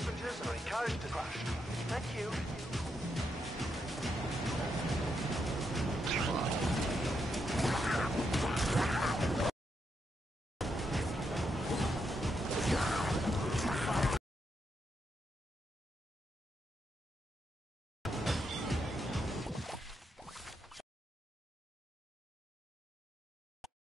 passengers are encouraged to crash. Thank you.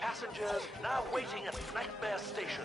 Passengers now waiting at Nightmare Station.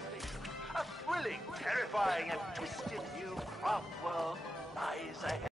A thrilling, terrifying, and twisted new craft world lies ahead.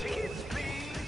Tickets, please.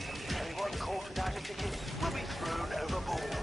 Anyone caught without a ticket will be thrown overboard.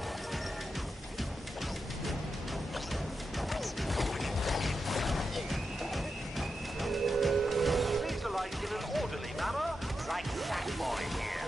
Please alight in an orderly manner, like Sackboy here.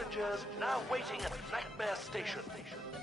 Passengers now waiting at Nightmare Station.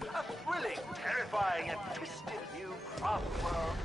A thrilling, terrifying, and twisted new craft world.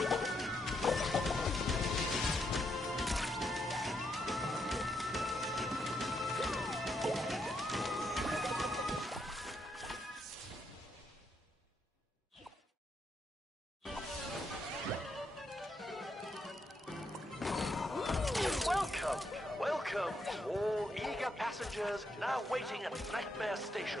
Welcome, all eager passengers now waiting at Nightmare Station.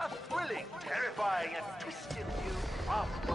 A thrilling, terrifying, and twisted new craft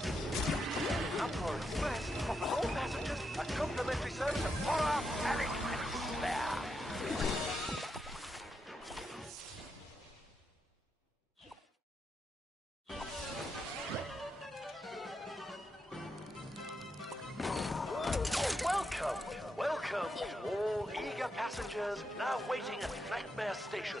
Welcome, welcome to all eager passengers now waiting at Nightmare Station.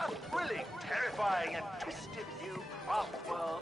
A thrilling, terrifying, and twisted new craft world